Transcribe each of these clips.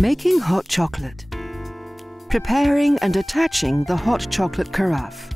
Making hot chocolate. Preparing and attaching the hot chocolate carafe.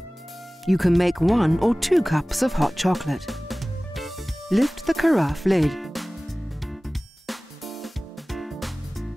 You can make one or two cups of hot chocolate. Lift the carafe lid.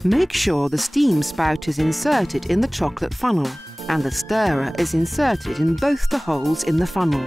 Make sure the steam spout is inserted in the chocolate funnel and the stirrer is inserted in both the holes in the funnel.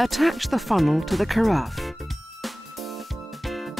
Attach the funnel to the carafe.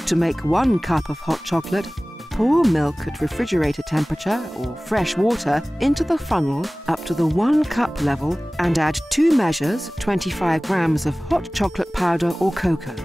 To make one cup of hot chocolate, pour milk at refrigerator temperature or fresh water into the funnel up to the one cup level and add two measures, 25 grams of hot chocolate powder or cocoa.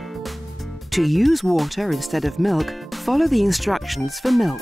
To use water instead of milk, follow the instructions for milk.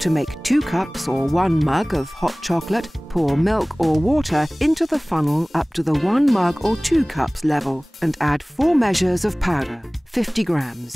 To make two cups or one mug of hot chocolate, pour milk or water into the funnel up to the one mug or two cups level and add four measures of powder, 50 grams.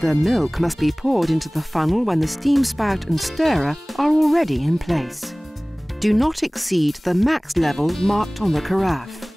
The milk must be poured into the funnel when the steam spout and stirrer are already in place. Do not exceed the max level marked on the carafe.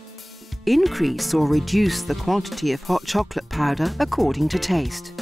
Increase or reduce the quantity of hot chocolate powder according to taste.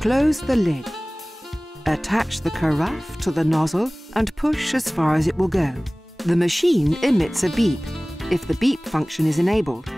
Close the lid. Attach the carafe to the nozzle and push as far as it will go. The machine emits a beep if the beep function is enabled.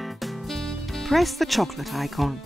Press the chocolate icon.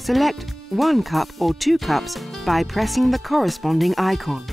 Select one cup or two cups by pressing the corresponding icon.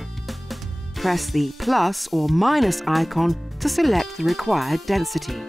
Press the plus or minus icon to select the required density.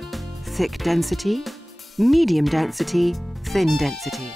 Thick density, medium density, thin density.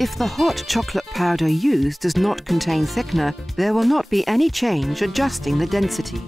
If the hot chocolate powder used does not contain thickener, there will not be any change adjusting the density.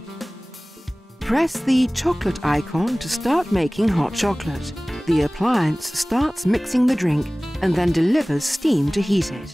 Press the chocolate icon to start making hot chocolate. The appliance starts mixing the drink and then delivers steam to heat it.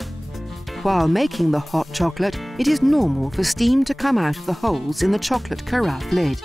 While making the hot chocolate, it is normal for steam to come out of the holes in the chocolate carafe lid.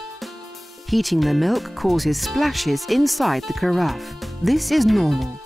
Heating the milk causes splashes inside the carafe. This is normal.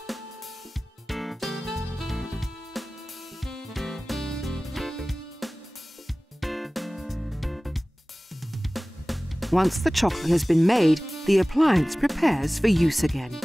Once the chocolate has been made, the appliance prepares for use again.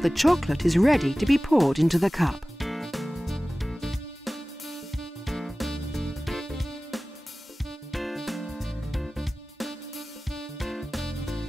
The chocolate is ready to be poured into the cup.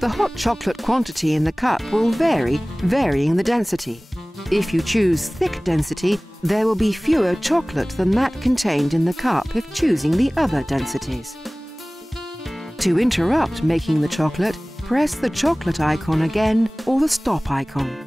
The hot chocolate quantity in the cup will vary, varying the density. If you choose thick density, there will be fewer chocolate than that contained in the cup if choosing the other densities. To interrupt making the chocolate, press the chocolate icon again or the stop icon.